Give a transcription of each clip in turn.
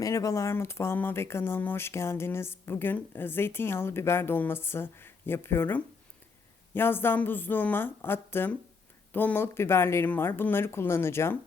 Merhabalar mutfağıma ve kanalıma hoş geldiniz. Bugün e, zeytinyağlı biber dolması yapıyorum. Yazdan buzluğuma attığım dolmalık biberlerim var. Bunları kullanacağım.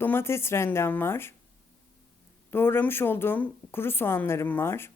Domates rendem var. Doğramış olduğum kuru soğanlarım var.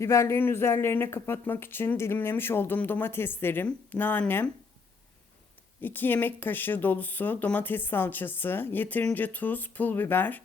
Biberlerin üzerlerine kapatmak için dilimlemiş olduğum domateslerim, nanem, 2 yemek kaşığı dolusu domates salçası, yeterince tuz, pul biber,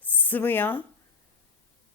sıvı yağ,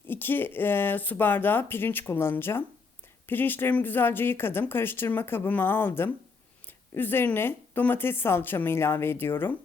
2 e, su bardağı pirinç kullanacağım. Pirinçlerimi güzelce yıkadım. Karıştırma kabıma aldım. Üzerine domates salçamı ilave ediyorum.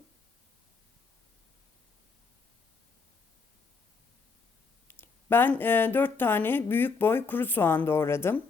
Ben e, 4 tane büyük boy kuru soğan doğradım.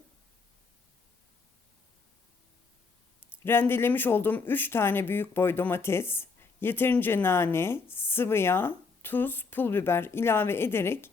Rendelemiş olduğum 3 tane büyük boy domates, yeterince nane, sıvı yağ, tuz, pul biber ilave ederek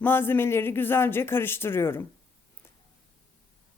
malzemeleri güzelce karıştırıyorum.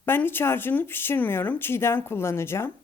Ben iç harcını pişirmiyorum. Çiğden kullanacağım.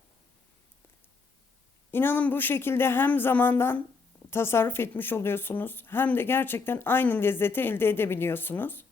İnanın bu şekilde hem zamandan tasarruf etmiş oluyorsunuz hem de gerçekten aynı lezzeti elde edebiliyorsunuz.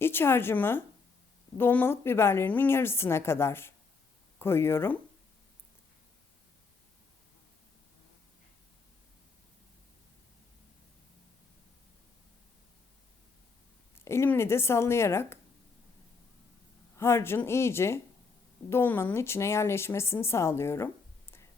İç harcımı dolmalık biberlerimin yarısına kadar koyuyorum. Elimle de sallayarak harcın iyice dolmanın içine yerleşmesini sağlıyorum.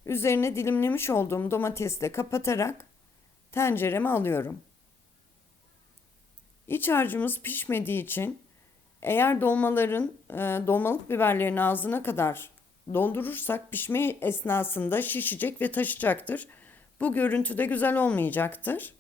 Üzerine dilimlemiş olduğum domatesle kapatarak tencereme alıyorum. İç harcımız pişmediği için eğer dolmaların e, dolmalık biberlerin ağzına kadar doldurursak pişme esnasında şişecek ve taşacaktır. Bu görüntü de güzel olmayacaktır.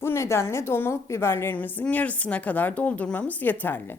Bu nedenle dolmalık biberlerimizin yarısına kadar doldurmamız yeterli.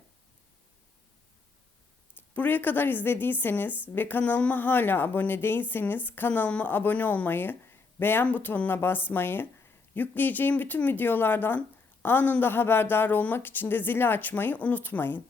Buraya kadar izlediyseniz ve kanalıma hala abone değilseniz kanalıma abone olmayı, beğen butonuna basmayı, yükleyeceğim bütün videolardan anında haberdar olmak için de zili açmayı unutmayın.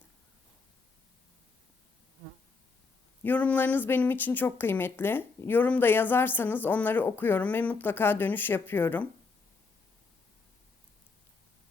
Yorumlarınız benim için çok kıymetli. Yorumda yazarsanız onları okuyorum ve mutlaka dönüş yapıyorum.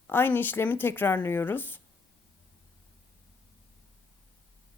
Aynı işlemi tekrarlıyoruz.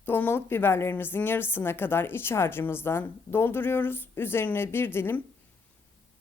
Dolmalık biberlerimizin yarısına kadar iç harcımızdan dolduruyoruz. Üzerine bir dilim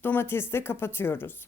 domates de kapatıyoruz.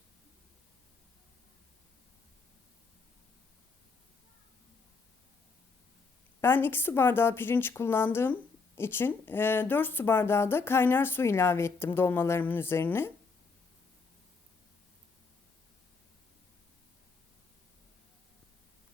Ben 2 su bardağı pirinç kullandığım için 4 su bardağı da kaynar su ilave ettim dolmalarımın üzerine.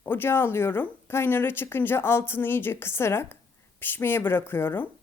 Ocağa alıyorum. Kaynara çıkınca altını iyice kısarak pişmeye bırakıyorum.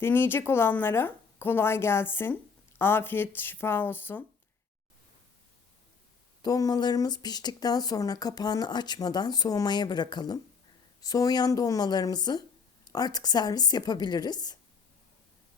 Deneyecek olanlara kolay gelsin. Afiyet, şifa olsun. Dolmalarımız piştikten sonra kapağını açmadan soğumaya bırakalım. Soğuyan dolmalarımızı artık servis yapabiliriz.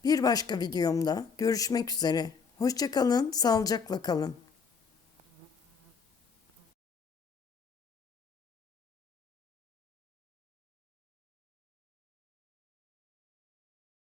Bir başka videomda görüşmek üzere. Hoşçakalın, sağlıcakla kalın.